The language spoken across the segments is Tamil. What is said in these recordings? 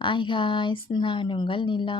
ஹாய் ஹாய்ஸ் நான் உங்கள் நிலா.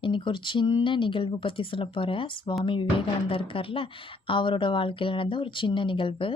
இன்றைக்கி ஒரு சின்ன நிகழ்வு பற்றி சொல்ல போகிறேன் சுவாமி விவேகானந்தர் இருக்கார்ல அவரோட வாழ்க்கையில் நடந்த ஒரு சின்ன நிகழ்வு.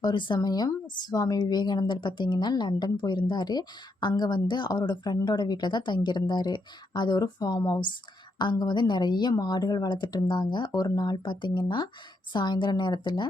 ஒரு சமயம் சுவாமி விவேகானந்தர் பார்த்திங்கன்னா லண்டன் போயிருந்தார். அங்கே வந்து அவரோட ஃப்ரெண்டோட வீட்டில் தான் தங்கியிருந்தார். அது ஒரு ஃபார்ம் ஹவுஸ் அங்கே வந்து நிறைய மாடுகள் வளர்த்துட்டு இருந்தாங்க. ஒரு நாள் பார்த்திங்கன்னா சாயந்தர நேரத்தில்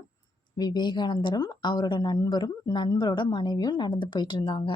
விவேகானந்தரும் அவரோட நண்பரும் நண்பரோட மனைவியும் நடந்து போயிட்டு இருந்தாங்க.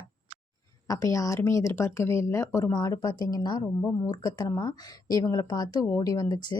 அப்போ யாருமே எதிர்பார்க்கவே இல்லை. ஒரு மாடு பார்த்திங்கன்னா ரொம்ப மூர்க்கத்தனமாக இவங்களை பார்த்து ஓடி வந்துச்சு.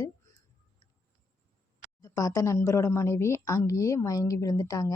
அதை பார்த்த நண்பரோட மனைவி அங்கேயே மயங்கி விழுந்துட்டாங்க.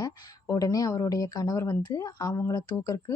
உடனே அவருடைய கணவர் வந்து அவங்கள தூக்கறக்கு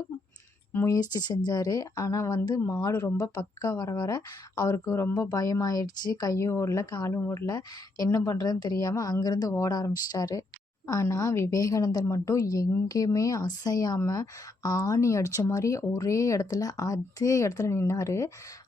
முயற்சி செஞ்சார். ஆனால் வந்து மாடு ரொம்ப பக்கம் வர வர அவருக்கு ரொம்ப பயமாயிடுச்சு. கையும் ஓடல காலும் ஓடல. என்ன பண்ணுறதுன்னு தெரியாமல் அங்கேருந்து ஓட ஆரம்பிச்சிட்டாரு. ஆனால் விவேகானந்தர் மட்டும் எங்கேயுமே அசையாமல் ஆணி அடித்த மாதிரி ஒரே இடத்துல அதே இடத்துல நின்னார்.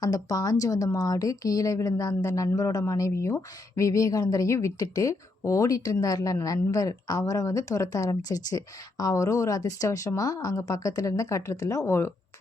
அந்த பாஞ்சு வந்த மாடு கீழே விழுந்த அந்த நண்பரோட மனைவியும் விவேகானந்தரையும் விட்டுட்டு ஓடிட்டு இருந்தார்ல நண்பர். அவரை வந்து துரத்த ஆரம்பிச்சிருச்சு. அவரும் ஒரு அதிர்ஷ்டவசமாக அங்கே பக்கத்தில் இருந்த கட்டுறத்தில் ஓ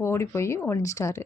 ஓடி போய் ஒழிஞ்சிட்டாரு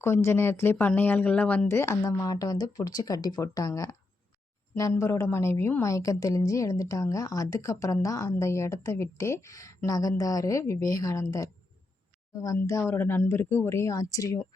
கொஞ்ச நேரத்துலேயே பண்ணையாள்கள்லாம் வந்து அந்த மாட்டை வந்து பிடிச்சி கட்டி போட்டாங்க. நண்பரோட மனைவியும் மயக்கம் தெளிஞ்சு எழுந்துட்டாங்க. அதுக்கப்புறம் தான் அந்த இடத்த விட்டே நகர்ந்தார் விவேகானந்தர். வந்து அவரோட நண்பருக்கு ஒரே ஆச்சரியம்.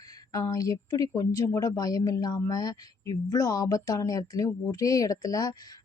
எப்படி கொஞ்சம் கூட பயம் இல்லாமல் இவ்வளோ ஆபத்தான நேரத்துலையும் ஒரே இடத்துல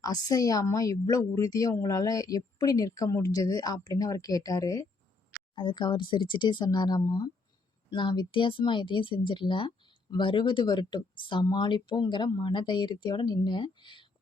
அசையாமல் இவ்வளோ உறுதியாக உங்களால் எப்படி நிற்க முடிஞ்சது? அப்படின்னு அவர் கேட்டார். அதுக்கு அவர் சிரிச்சுட்டே சொன்னாராம்மா நான் வித்தியாசமாக எதையும் செஞ்சிடல. வருவது வரட்டும். சமாளிப்போங்கிற மனதைரியத்தோடு நின்று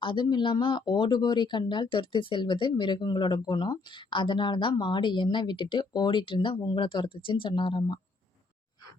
அதுவும் இல்லாமல் ஓடுபவரை கண்டால் துரத்தி செல்வது மிருகங்களோட குணம். அதனால தான் மாடு என்னை விட்டுட்டு ஓடிட்டு இருந்தால் உங்களை துரத்துச்சின்னு சொன்னாராம்மா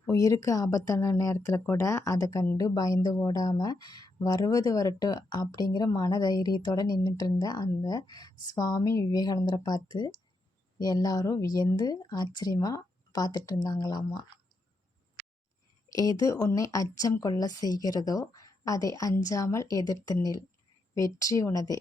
உயிருக்கு ஆபத்தான நேரத்தில் கூட அதை கண்டு பயந்து ஓடாமல் வருவது வரட்டும் அப்படிங்கிற மன தைரியத்தோடு நின்றுட்டு இருந்த அந்த சுவாமி விவேகானந்தரை பார்த்து எல்லாரும் வியந்து ஆச்சரியமாக பார்த்துட்டு இருந்தாங்களாமா. எது உன்னை அச்சம் கொள்ள செய்கிறதோ அதை அஞ்சாமல் எதிர்த்து நில். வெற்றி உனதே.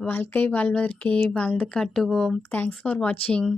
வாழ்க்கை வாழ்வதற்கே வாழ்ந்து காட்டுவோம். தேங்க்ஸ் ஃபார் வாட்சிங்